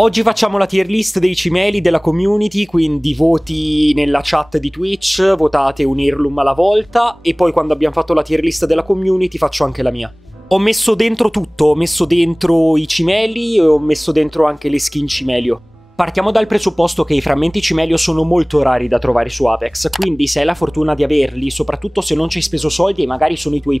Oggi facciamo la tier list dei cimeli della community, quindi voti nella chat di Twitch, votate un Irlum alla volta e poi quando abbiamo fatto la tier list della community faccio anche la mia. Ho messo dentro tutto, ho messo dentro i cimeli e ho messo dentro anche le skin cimelio. Partiamo dal presupposto che i frammenti cimelio sono molto rari da trovare su Apex, quindi se hai la fortuna di averli, soprattutto se non ci hai speso soldi e magari sono i tuoi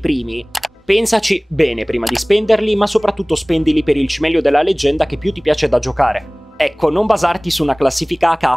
primi, pensaci bene prima di spenderli, ma soprattutto spendili per il cimelio della leggenda che più ti piace da giocare. Ecco, non basarti su una classifica a c***o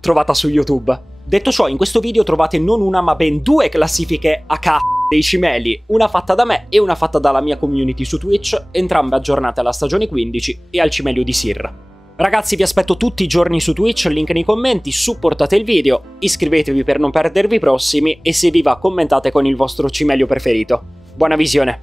trovata su YouTube. Detto ciò, in questo video trovate non una ma ben due classifiche a c***o dei cimeli, una fatta da me e una fatta dalla mia community su Twitch, entrambe aggiornate alla stagione 15 e al cimelio di Sir. Ragazzi vi aspetto tutti i giorni su Twitch, link nei commenti, supportate il video, iscrivetevi per non perdervi i prossimi e se vi va commentate con il vostro cimelio preferito. Buona visione!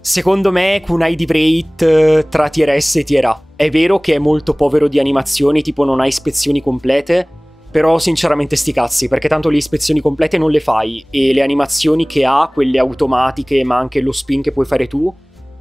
Secondo me Kunai di Wraith eh, tra tier S e tier A. È vero che è molto povero di animazioni, tipo non ha ispezioni complete, però sinceramente sti cazzi, perché tanto le ispezioni complete non le fai e le animazioni che ha, quelle automatiche ma anche lo spin che puoi fare tu,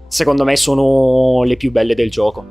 secondo me sono le più belle del gioco.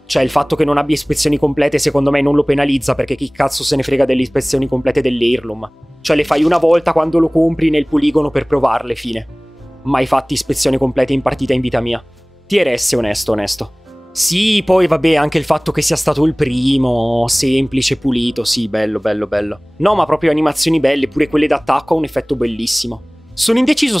Cioè, il fatto che non abbia ispezioni complete, secondo me, non lo penalizza, perché chi cazzo se ne frega delle ispezioni complete dell'Airloom? Cioè, le fai una volta quando lo compri nel poligono per provarle, fine. Mai fatti ispezioni complete in partita in vita mia. TRS onesto, onesto. Sì, poi vabbè, anche il fatto che sia stato il primo, semplice, pulito, sì, bello, bello, bello. No, ma proprio animazioni belle, pure quelle d'attacco ha un effetto bellissimo. Sono indeciso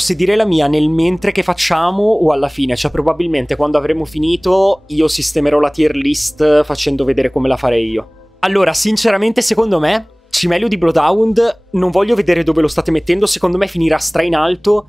se dire la mia nel mentre che facciamo o alla fine, cioè probabilmente quando avremo finito io sistemerò la tier list facendo vedere come la farei io. Allora, sinceramente secondo me, Cimelio di Bloodhound non voglio vedere dove lo state mettendo, secondo me finirà stra in alto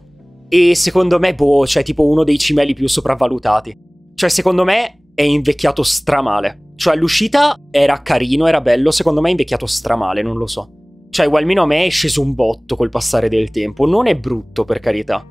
e secondo me, boh, cioè tipo uno dei cimeli più sopravvalutati. Cioè secondo me è invecchiato stramale. Cioè all'uscita era carino, era bello, secondo me è invecchiato stramale, non lo so. Cioè, o almeno a me è sceso un botto col passare del tempo. Non è brutto, per carità.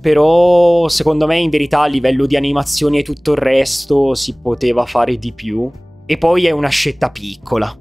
Però, secondo me, in verità, a livello di animazioni e tutto il resto, si poteva fare di più. E poi è una scelta piccola.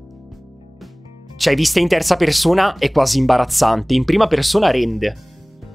Cioè, vista in terza persona è quasi imbarazzante. In prima persona rende.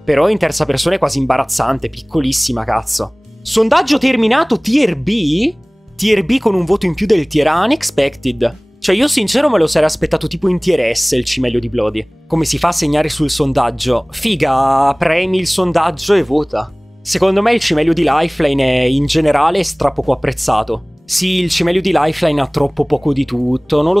Però in terza persona è quasi imbarazzante, piccolissima, cazzo. Sondaggio terminato tier B? Tier B con un voto in più del tier A unexpected. Cioè io sincero me lo sarei aspettato tipo in tier S il cimelio di Bloody. Come si fa a segnare sul sondaggio? Figa, premi il sondaggio e vota. Secondo me il cimelio di Lifeline è in generale stra poco apprezzato. Sì, il cimelio di Lifeline ha troppo poco di tutto. Non lo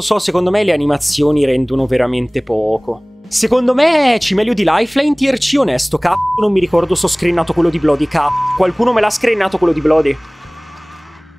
so, secondo me le animazioni rendono veramente poco. Secondo me cimelio di Lifeline tier C onesto. Cazzo, non mi ricordo se ho screenato quello di Bloody. Cazzo, qualcuno me l'ha screenato quello di Bloody.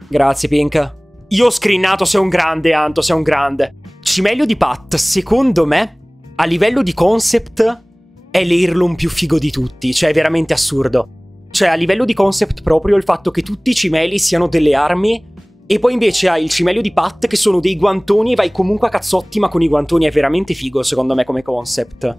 Grazie, Pink. Io ho screenato sei un grande, Anto, sei un grande. Cimelio di Pat, secondo me, a livello di concept, è l'Heirloom più figo di tutti. Cioè, è veramente assurdo. Cioè, a livello di concept proprio il fatto che tutti i cimeli siano delle armi e poi invece hai il cimelio di Pat che sono dei guantoni e vai comunque a cazzotti ma con i guantoni è veramente figo secondo me come concept.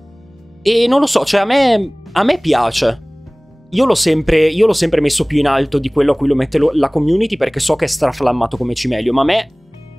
E non lo so, cioè a me, a me piace. Io l'ho, sempre, io l'ho sempre messo più in alto di quello a cui lo mette lo, la community perché so che è straflammato come cimelio, ma a me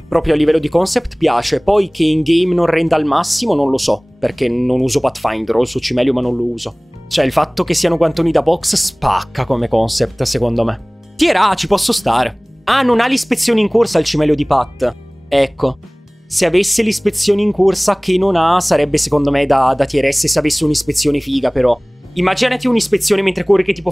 proprio a livello di concept piace. Poi che in game non renda al massimo non lo so, perché non uso Pathfinder, ho il suo cimelio ma non lo uso. Cioè il fatto che siano guantoni da box spacca come concept secondo me. Tierà, ci posso stare. Ah, non ha l'ispezione in corsa il cimelio di Pat. Ecco. Se avesse l'ispezione in corsa che non ha, sarebbe secondo me da, da tier se avesse un'ispezione figa però. Immaginati un'ispezione mentre corri che tipo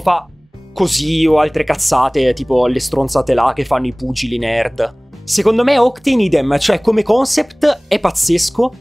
fa così o altre cazzate, tipo le stronzate là che fanno i pugili nerd. Secondo me Octane idem, cioè come concept è pazzesco,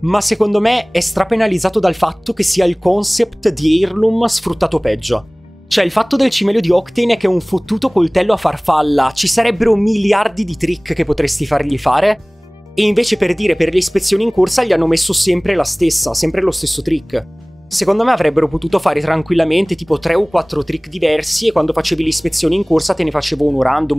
ma secondo me è strapenalizzato dal fatto che sia il concept di Heirloom sfruttato peggio. Cioè il fatto del cimelio di Octane è che è un fottuto coltello a farfalla, ci sarebbero miliardi di trick che potresti fargli fare, e invece per dire per le ispezioni in corsa gli hanno messo sempre la stessa, sempre lo stesso trick secondo me avrebbero potuto fare tranquillamente tipo 3 o 4 trick diversi e quando facevi l'ispezione in corsa te ne facevo uno random,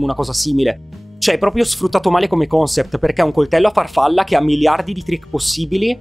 una cosa simile. Cioè, è proprio sfruttato male come concept, perché è un coltello a farfalla che ha miliardi di trick possibili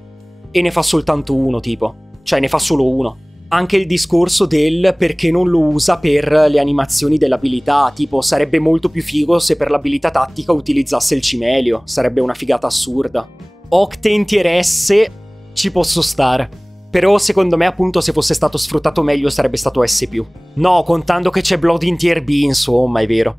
e ne fa soltanto uno, tipo. Cioè, ne fa solo uno. Anche il discorso del perché non lo usa per le animazioni dell'abilità, tipo sarebbe molto più figo se per l'abilità tattica utilizzasse il cimelio, sarebbe una figata assurda. Octane tier S ci posso stare. Però secondo me appunto se fosse stato sfruttato meglio sarebbe stato S+. No, contando che c'è Blood in tier B, insomma, è vero.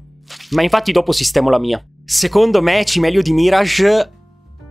Ma infatti dopo sistemo la mia. Secondo me Cimelio di Mirage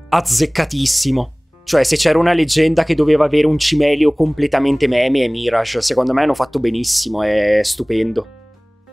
azzeccatissimo. Cioè, se c'era una leggenda che doveva avere un cimelio completamente meme è Mirage. Secondo me hanno fatto benissimo, è stupendo.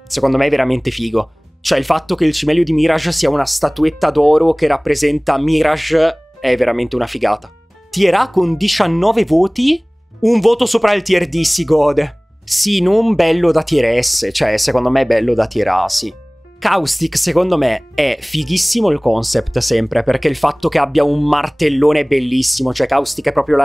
Secondo me è veramente figo. Cioè, il fatto che il cimelio di Mirage sia una statuetta d'oro che rappresenta Mirage è veramente una figata. Tier A con 19 voti, un voto sopra il tier D si gode. Sì, non bello da tier S, cioè secondo me è bello da tier A, sì. Caustic secondo me è fighissimo il concept sempre, perché il fatto che abbia un martellone è bellissimo, cioè Caustic è proprio la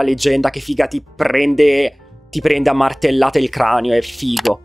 leggenda che figa ti prende, ti prende a martellate il cranio, è figo.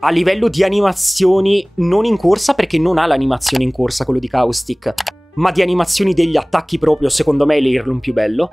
A livello di animazioni, non in corsa perché non ha l'animazione in corsa quello di Caustic, ma di animazioni degli attacchi proprio, secondo me è l'Earlum più bello.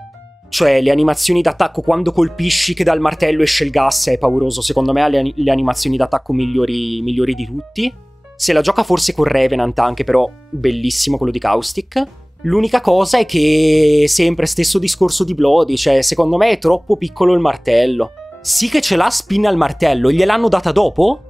Cioè, le animazioni d'attacco quando colpisci che dal martello esce il gas è pauroso. Secondo me ha le, le animazioni d'attacco migliori, migliori di tutti. Se la gioca forse con Revenant anche, però bellissimo quello di Caustic. L'unica cosa è che sempre stesso discorso di Bloody, cioè secondo me è troppo piccolo il martello. Sì che ce l'ha spin al martello, gliel'hanno data dopo?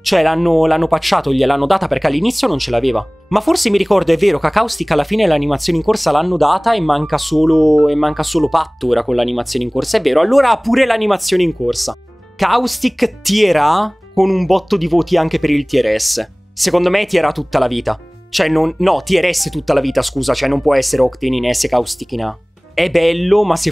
Cioè l'hanno, l'hanno patchato, gliel'hanno data perché all'inizio non ce l'aveva. Ma forse mi ricordo, è vero, che a Caustic alla fine l'animazione in corsa l'hanno data e manca solo, e manca solo Patto ora con l'animazione in corsa, è vero. Allora ha pure l'animazione in corsa. Caustic tira con un botto di voti anche per il tier S secondo me tierà tutta la vita. Cioè, non, no, TRS tutta la vita, scusa, cioè non può essere Octane in S Caustic in A. È bello, ma se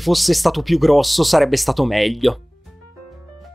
fosse stato più grosso sarebbe stato meglio.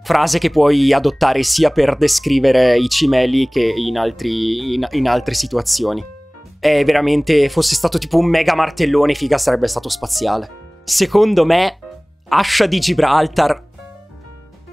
Frase che puoi adottare sia per descrivere i cimeli che in, altri, in, in altre situazioni. È veramente, fosse stato tipo un mega martellone, figa, sarebbe stato spaziale. Secondo me, Ascia di Gibraltar,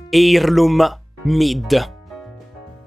Heirloom, Mid.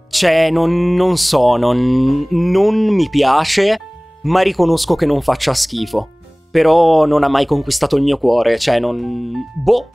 Cioè, non, non so, non, non mi piace, ma riconosco che non faccia schifo. Però non ha mai conquistato il mio cuore, cioè non... Boh,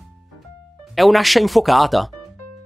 è un'ascia infuocata.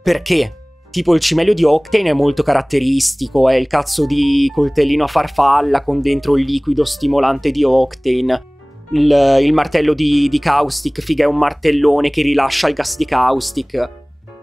Perché? Tipo il cimelio di Octane è molto caratteristico, è il cazzo di coltellino a farfalla con dentro il liquido stimolante di Octane. Il, il martello di, di Caustic, figa, è un martellone che rilascia il gas di Caustic.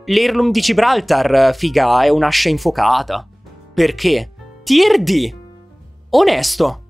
L'Heirloom di Gibraltar, figa, è un'ascia infuocata. Perché? Tier D. Onesto.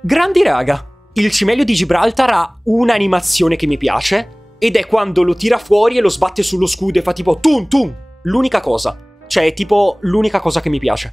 Grandi raga. Il cimelio di Gibraltar ha un'animazione che mi piace ed è quando lo tira fuori e lo sbatte sullo scudo e fa tipo tum tum. L'unica cosa. Cioè, è tipo l'unica cosa che mi piace.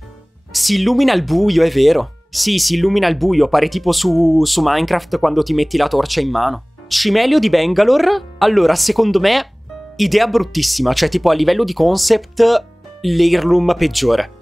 Si illumina il buio, è vero. Sì, si illumina il buio, pare tipo su, su Minecraft quando ti metti la torcia in mano. Cimelio di Bangalore? Allora, secondo me idea bruttissima, cioè tipo a livello di concept l'Heirloom peggiore.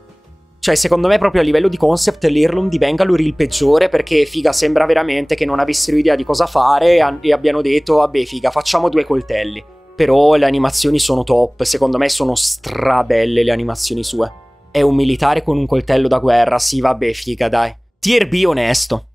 Cioè, secondo me, proprio a livello di concept, l'Heirloom di Bangalore il peggiore perché, figa, sembra veramente che non avessero idea di cosa fare e abbiano detto, vabbè, figa, facciamo due coltelli. Però le animazioni sono top, secondo me sono strabelle le animazioni sue. È un militare con un coltello da guerra, sì, vabbè, figa, dai. Tier B onesto.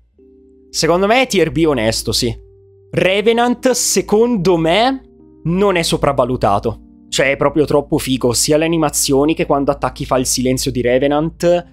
Secondo me è tier B onesto, sì. Revenant, secondo me, non è sopravvalutato. Cioè è proprio troppo figo, sia le animazioni che quando attacchi fa il silenzio di Revenant,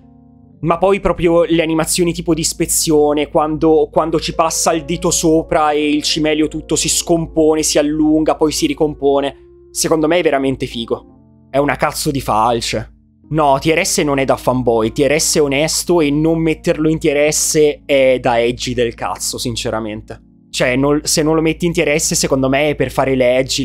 ma poi proprio le animazioni tipo di ispezione, quando, quando ci passa il dito sopra e il cimelio tutto si scompone, si allunga, poi si ricompone. Secondo me è veramente figo. È una cazzo di falce. No, TRS non è da fanboy, TRS è onesto e non metterlo in TRS è da edgy del cazzo, sinceramente. Cioè, non, se non lo metti in tier S, secondo me è per fare leggi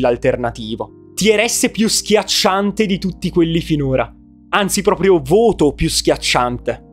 l'alternativo. Tier S più schiacciante di tutti quelli finora. Anzi, proprio voto più schiacciante.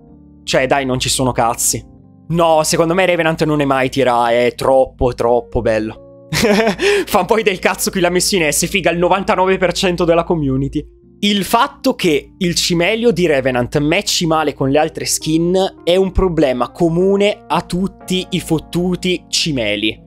Cioè, dai, non ci sono cazzi. No, secondo me Revenant non è mai tier A, è troppo, troppo bello. Fa un po' del cazzo qui l'ha messo in S, figa il 99% della community. Il fatto che il cimelio di Revenant matchi male con le altre skin è un problema comune a tutti i fottuti cimeli.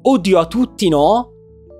Oddio, a tutti no,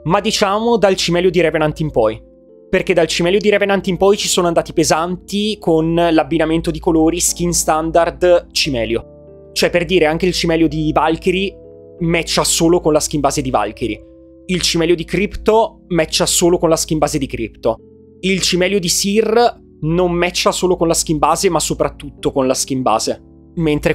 ma diciamo dal cimelio di Revenant in poi. Perché dal cimelio di Revenant in poi ci sono andati pesanti con l'abbinamento di colori skin standard cimelio. Cioè per dire anche il cimelio di Valkyrie matcha solo con la skin base di Valkyrie. Il cimelio di Crypto matcha solo con la skin base di Crypto il cimelio di Sir non matcha solo con la skin base, ma soprattutto con la skin base. Mentre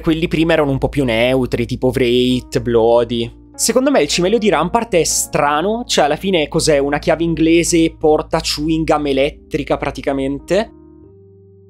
quelli prima erano un po' più neutri, tipo Wraith, Bloody. Secondo me il cimelio di Rampart è strano, cioè alla fine cos'è? Una chiave inglese porta chewing gum elettrica praticamente.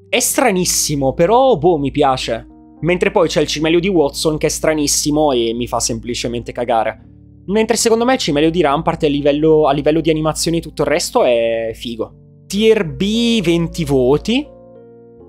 È stranissimo, però boh, mi piace. Mentre poi c'è il cimelio di Watson che è stranissimo e mi fa semplicemente cagare. Mentre secondo me il cimelio di Rampart a livello, a livello di animazioni e tutto il resto è figo. Tier B 20 voti.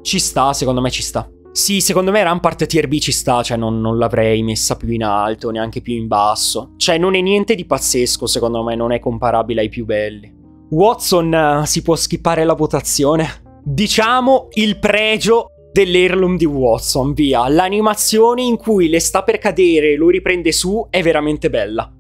Ci sta, secondo me ci sta. Sì, secondo me Rampart Tier B ci sta, cioè non, non, l'avrei messa più in alto, neanche più in basso. Cioè non è niente di pazzesco, secondo me, non è comparabile ai più belli. Watson, si può skippare la votazione? Diciamo il pregio dell'Heirloom di Watson, via. L'animazione in cui le sta per cadere e lo riprende su è veramente bella.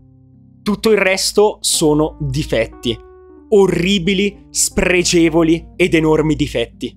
Tutto il resto sono difetti. Orribili, spregevoli ed enormi difetti.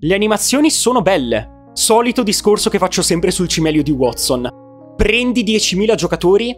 Le animazioni sono belle, Solito discorso che faccio sempre sul cimelio di Watson. Prendi 10.000 giocatori,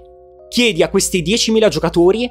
chiedi a questi 10.000 giocatori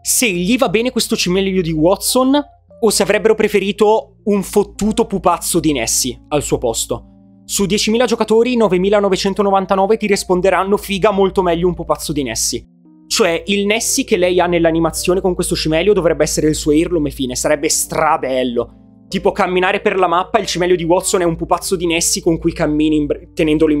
se gli va bene questo cimelio di Watson o se avrebbero preferito un fottuto pupazzo di Nessie al suo posto. Su 10.000 giocatori, 9.999 ti risponderanno figa molto meglio un pupazzo di Nessie. Cioè, il Nessie che lei ha nell'animazione con questo cimelio dovrebbe essere il suo Heirloom e fine, sarebbe strabello. Tipo camminare per la mappa, il cimelio di Watson è un pupazzo di Nessie con cui cammini in tenendolo in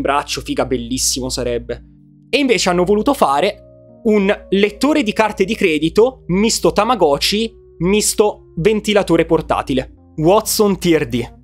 braccio, figa bellissimo sarebbe. E invece hanno voluto fare un lettore di carte di credito misto Tamagotchi, misto ventilatore portatile. Watson Tier D.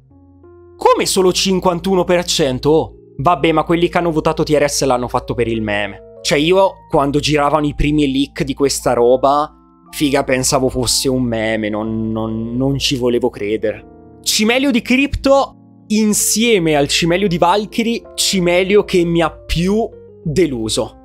Come solo 51%? Oh, vabbè, ma quelli che hanno votato TRS l'hanno fatto per il meme. Cioè io, quando giravano i primi leak di questa roba, Figa, pensavo fosse un meme, non, non, non ci volevo credere. Cimelio di Crypto insieme al cimelio di Valkyrie, cimelio che mi ha più deluso.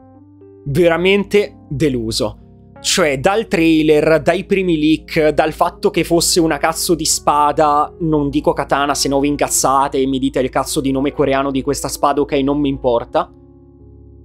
Veramente deluso. Cioè, dal trailer, dai primi leak, dal fatto che fosse una cazzo di spada, non dico katana, se no vi incazzate e mi dite il cazzo di nome coreano di questa spada, ok, non mi importa.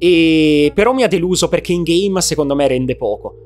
E però mi ha deluso perché in game secondo me rende poco.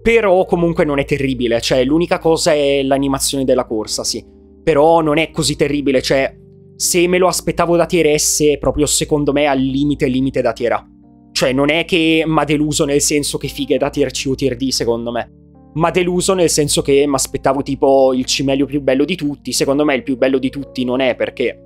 Però comunque non è terribile, cioè l'unica cosa è l'animazione della corsa, sì. Però non è così terribile, cioè se me lo aspettavo da tier S, proprio secondo me al limite limite da tier A. Cioè non è che mi ha deluso nel senso che figa è da tier C o tier D secondo me. Ma deluso nel senso che mi aspettavo tipo il cimelio più bello di tutti. Secondo me il più bello di tutti non è perché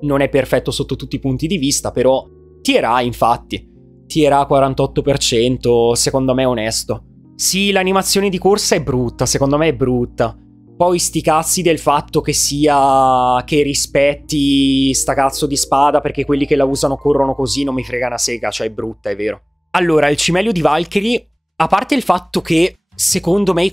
non è perfetto sotto tutti i punti di vista, però tier A infatti. Tier A 48%, secondo me onesto. Sì, l'animazione di corsa è brutta, secondo me è brutta. Poi sti cazzi del fatto che sia... che rispetti sta cazzo di spada perché quelli che la usano corrono così non mi frega una sega, cioè è brutta, è vero. Allora, il cimelio di Valkyrie, a parte il fatto che secondo me i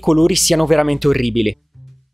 colori siano veramente orribili.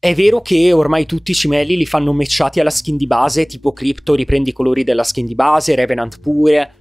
È vero che ormai tutti i cimeli li fanno matchati alla skin di base, tipo Crypto riprendi i colori della skin di base, Revenant pure.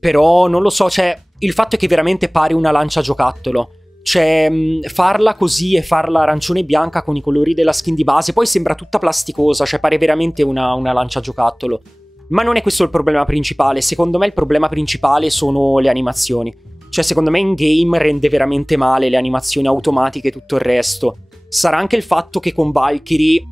Però non lo so, cioè, il fatto è che veramente pare una lancia giocattolo. Cioè, farla così e farla arancione e bianca con i colori della skin di base, poi sembra tutta plasticosa, cioè pare veramente una, una lancia giocattolo. Ma non è questo il problema principale, secondo me il problema principale sono le animazioni. Cioè, secondo me in game rende veramente male le animazioni automatiche e tutto il resto. Sarà anche il fatto che con Valkyrie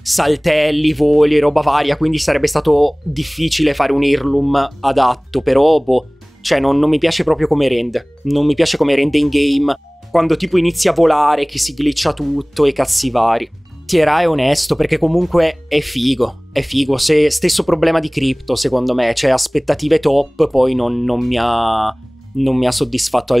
saltelli, voli, roba varia, quindi sarebbe stato difficile fare un Heirloom adatto, però boh, cioè, non, non mi piace proprio come rende. Non mi piace come rende in game. Quando tipo inizia a volare, che si glitcha tutto e cazzi vari. Tierà è onesto perché comunque è figo. È figo. Se, stesso problema di Crypto, secondo me. Cioè, aspettative top, poi non, non mi ha. Non mi ha soddisfatto al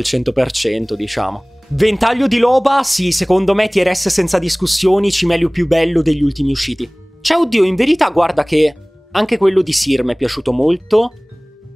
100%, diciamo. Ventaglio di Loba, sì, secondo me TRS senza discussioni, cimelio più bello degli ultimi usciti. Cioè, oddio, in verità, guarda che anche quello di Sir mi è piaciuto molto.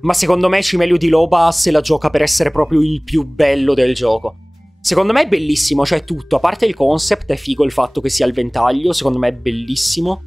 Ma secondo me Cimelio di Loba se la gioca per essere proprio il più bello del gioco. Secondo me è bellissimo, cioè tutto, a parte il concept, è figo il fatto che sia il ventaglio, secondo me è bellissimo.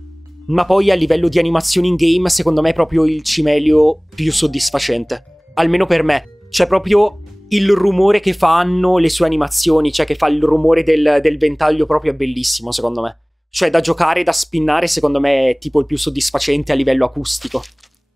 Ma poi a livello di animazioni in game, secondo me è proprio il cimelio più soddisfacente. Almeno per me. C'è proprio il rumore che fanno le sue animazioni, cioè che fa il rumore del, del ventaglio proprio è bellissimo, secondo me. Cioè da giocare e da spinnare, secondo me è tipo il più soddisfacente a livello acustico.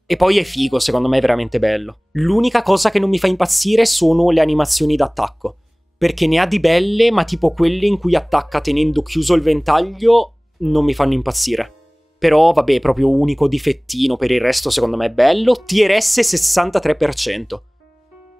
E poi è figo, secondo me è veramente bello. L'unica cosa che non mi fa impazzire sono le animazioni d'attacco. Perché ne ha di belle, ma tipo quelle in cui attacca tenendo chiuso il ventaglio non mi fanno impazzire. Però vabbè, proprio unico difettino, per il resto secondo me è bello. TRS 63%.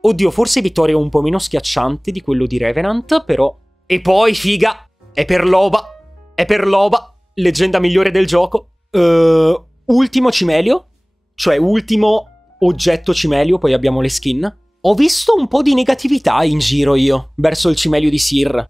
Oddio, forse vittoria è un po' meno schiacciante di quello di Revenant, però... E poi, figa, è per Loba. È per Loba, leggenda migliore del gioco. Uh, ultimo Cimelio, Cioè, ultimo oggetto cimelio, poi abbiamo le skin. Ho visto un po' di negatività in giro io, verso il cimelio di Sir.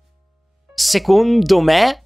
Secondo me,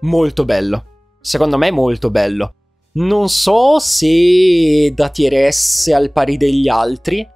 molto bello. Secondo me, molto bello. Non so se da tier S al pari degli altri,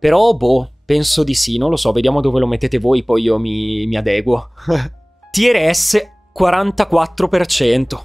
però boh, penso di sì, non lo so, vediamo dove lo mettete voi, poi io mi, mi adeguo. tier S 44%.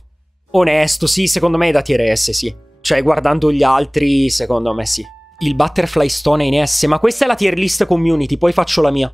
Onesto, sì, secondo me è da tier S, sì. Cioè, guardando gli altri, secondo me sì. Il Butterfly Stone è in S, ma questa è la tier list community, poi faccio la mia.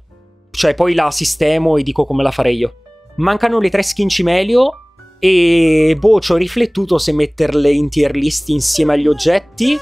Cioè, poi la sistemo e dico come la farei io. Mancano le tre skin cimelio e boh, ci ho riflettuto se metterle in tier list insieme agli oggetti.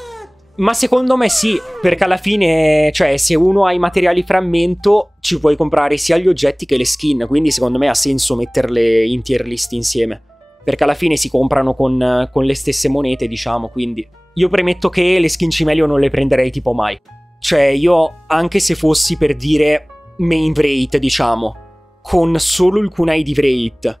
Ma secondo me sì, perché alla fine, cioè, se uno ha i materiali frammento, ci puoi comprare sia gli oggetti che le skin. Quindi secondo me ha senso metterle in tier list insieme. Perché alla fine si comprano con, con le stesse monete, diciamo. Quindi io premetto che le skin cimelio non le prenderei tipo mai. Cioè, io, anche se fossi per dire main Wraith, diciamo, con solo il kunai di Wraith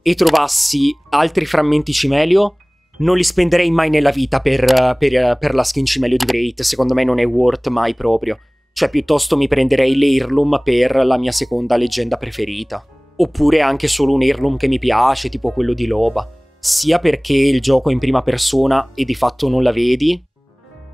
e trovassi altri frammenti cimelio, non li spenderei mai nella vita per, per, per la skin cimelio di Wraith. Secondo me non è worth mai proprio. Cioè, piuttosto mi prenderei l'Heirloom per la mia seconda leggenda preferita. Oppure anche solo un Heirloom che mi piace, tipo quello di Loba. Sia perché il gioco è in prima persona e di fatto non la vedi,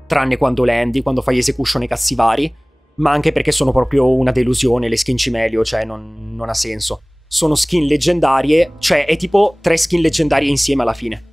tranne quando lendi, quando fai execution e cazzi vari, ma anche perché sono proprio una delusione le skin cimelio, cioè non, non ha senso sono skin leggendarie, cioè è tipo tre skin leggendarie insieme alla fine.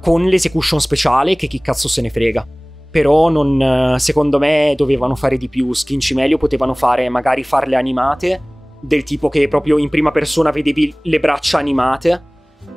Con l'esecution speciale, che chi cazzo se ne frega. Però non, secondo me dovevano fare di più. Skin Cimelio potevano fare, magari farle animate, del tipo che proprio in prima persona vedevi le braccia animate,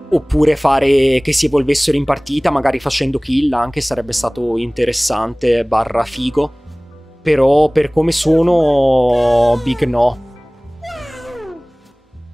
oppure fare che si evolvessero in partita, magari facendo kill, anche sarebbe stato interessante, barra figo. Però per come sono, big no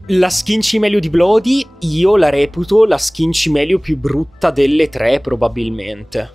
la skin cimelio di Bloody io la reputo la skin cimelio più brutta delle tre probabilmente.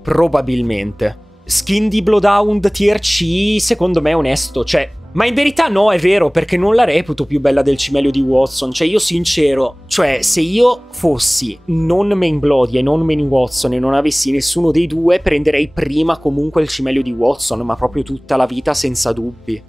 Probabilmente. Skin di Bloodhound tier C secondo me è onesto, cioè... Ma in verità no, è vero, perché non la reputo più bella del cimelio di Watson. Cioè, io sincero, cioè, se io fossi non main Bloody e non main Watson e non avessi nessuno dei due, prenderei prima comunque il cimelio di Watson, ma proprio tutta la vita senza dubbi.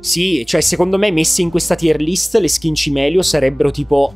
Sì, cioè secondo me messe in questa tier list le skin cimelio sarebbero tipo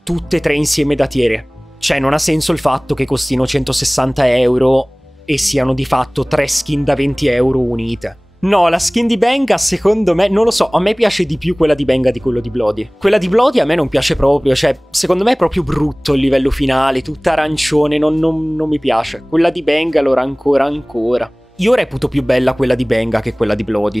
tutte e tre insieme da tiere. Cioè non ha senso il fatto che costino 160 euro e siano di fatto tre skin da 20 euro unite. No, la skin di Benga secondo me, non lo so, a me piace di più quella di Benga di quello di Bloody. Quella di Bloody a me non piace proprio, cioè secondo me è proprio brutto il livello finale, tutta arancione, non, non, non mi piace. Quella di Benga allora ancora ancora. Io reputo più bella quella di Benga che quella di Bloody,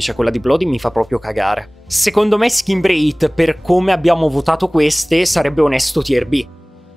cioè quella di Bloody mi fa proprio cagare. Secondo me Skin Braid, per come abbiamo votato queste, sarebbe onesto tier B.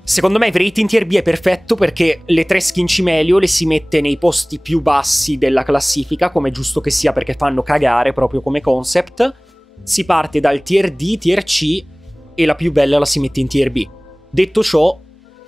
Secondo me Wraith in tier B è perfetto perché le tre skin cimelio le si mette nei posti più bassi della classifica, come giusto che sia perché fanno cagare proprio come concept. Si parte dal tier D, tier C e la più bella la si mette in tier B. Detto ciò,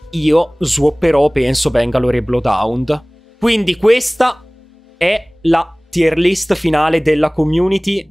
io swapperò penso Bangalore e Bloodhound. Quindi questa è la tier list finale della community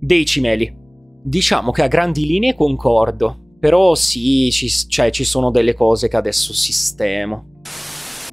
dei cimeli. Diciamo che a grandi linee concordo, però sì, ci, cioè, ci sono delle cose che adesso sistemo.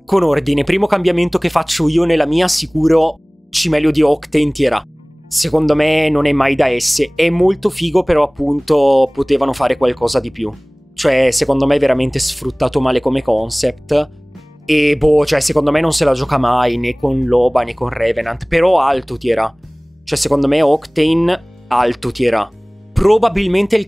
Con ordine, primo cambiamento che faccio io nella mia sicuro cimelio di Octane tier A. Secondo me non è mai da S, è molto figo però appunto potevano fare qualcosa di più. Cioè secondo me è veramente sfruttato male come concept e boh, cioè, secondo me non se la gioca mai né con Loba né con Revenant. Però alto tira. Cioè, secondo me Octane alto tira. Probabilmente il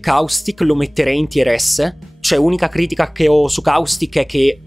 Caustic lo metterei in tier S. Cioè, unica critica che ho su Caustic è che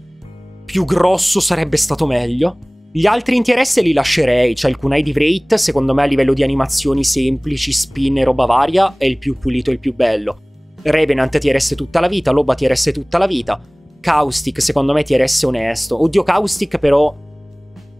più grosso sarebbe stato meglio. Gli altri in tier li lascerei. Cioè, il Kunai di Wraith, secondo me, a livello di animazioni semplici, spin e roba varia, è il più pulito e il più bello. Revenant tier tutta la vita, Loba tier tutta la vita. Caustic secondo me TRS onesto. Oddio Caustic però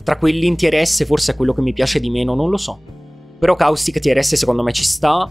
tra quelli in TRS forse è quello che mi piace di meno, non lo so. Però Caustic TRS secondo me ci sta.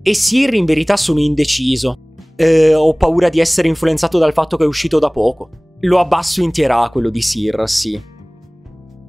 E Sir in verità sono indeciso. Eh, ho paura di essere influenzato dal fatto che è uscito da poco. Lo abbasso in tier A quello di Sir, sì.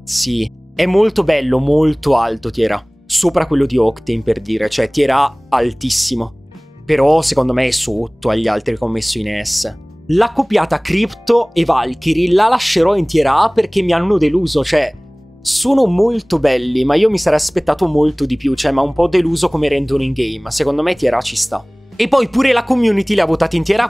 Sì. È molto bello, molto alto tier A. Sopra quello di Octane per dire, cioè tier A altissimo. Però secondo me è sotto agli altri che ho messo in S. La copiata Crypto e Valkyrie la lascerò in tier A perché mi hanno deluso, cioè sono molto belli, ma io mi sarei aspettato molto di più, cioè ma un po' deluso come rendono in game. Secondo me tier A ci sta. E poi pure la community li ha votati in tier A,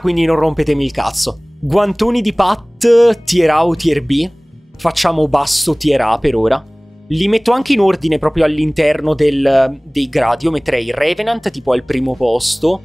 quindi non rompetemi il cazzo. Guantoni di Pat, tier A o tier B? Facciamo basso tier A per ora. Li metto anche in ordine proprio all'interno dei gradi. Io metterei Revenant tipo al primo posto,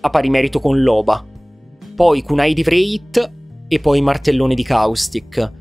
a pari merito con Loba. Poi Kunai di Wraith e poi Martellone di Caustic.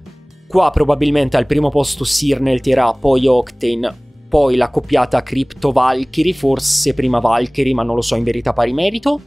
Qua probabilmente al primo posto Sir nel tier A, poi Octane, poi la coppiata Crypto Valkyrie, forse prima Valkyrie, ma non lo so in verità pari merito.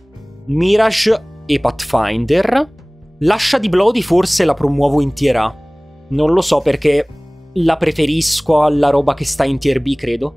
Mirage e Pathfinder. L'ascia di Bloody forse la promuovo in tier A. Non lo so perché la preferisco alla roba che sta in tier B, credo.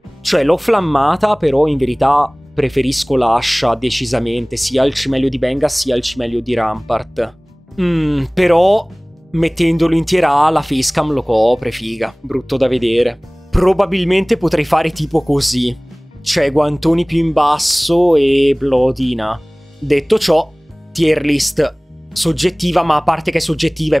Cioè l'ho flammata, però in verità preferisco l'ascia decisamente, sia al cimelio di Benga sia al cimelio di Rampart. Mm, però mettendolo in tier A la facecam lo copre, figa, brutto da vedere. Probabilmente potrei fare tipo così, cioè guantoni più in basso e Bloodina. Detto ciò, tier list soggettiva, ma a parte che è soggettiva è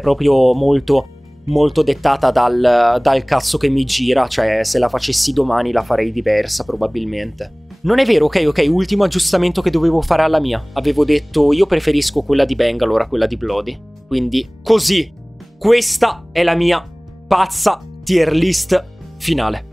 proprio molto, molto dettata dal, dal cazzo che mi gira, cioè se la facessi domani la farei diversa probabilmente. Non è vero, ok, ok, ultimo aggiustamento che dovevo fare alla mia. Avevo detto io preferisco quella di Bangalore a quella di Bloody. Quindi così questa è la mia pazza tier list finale.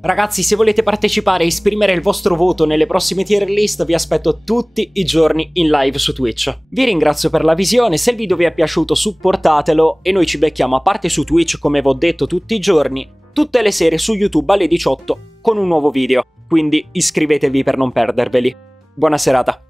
Ragazzi, se volete partecipare e esprimere il vostro voto nelle prossime tier list, vi aspetto tutti i giorni in live su Twitch. Vi ringrazio per la visione, se il video vi è piaciuto supportatelo e noi ci becchiamo a parte su Twitch come vi ho detto tutti i giorni, tutte le sere su YouTube alle 18 con un nuovo video, quindi iscrivetevi per non perderveli. Buona serata.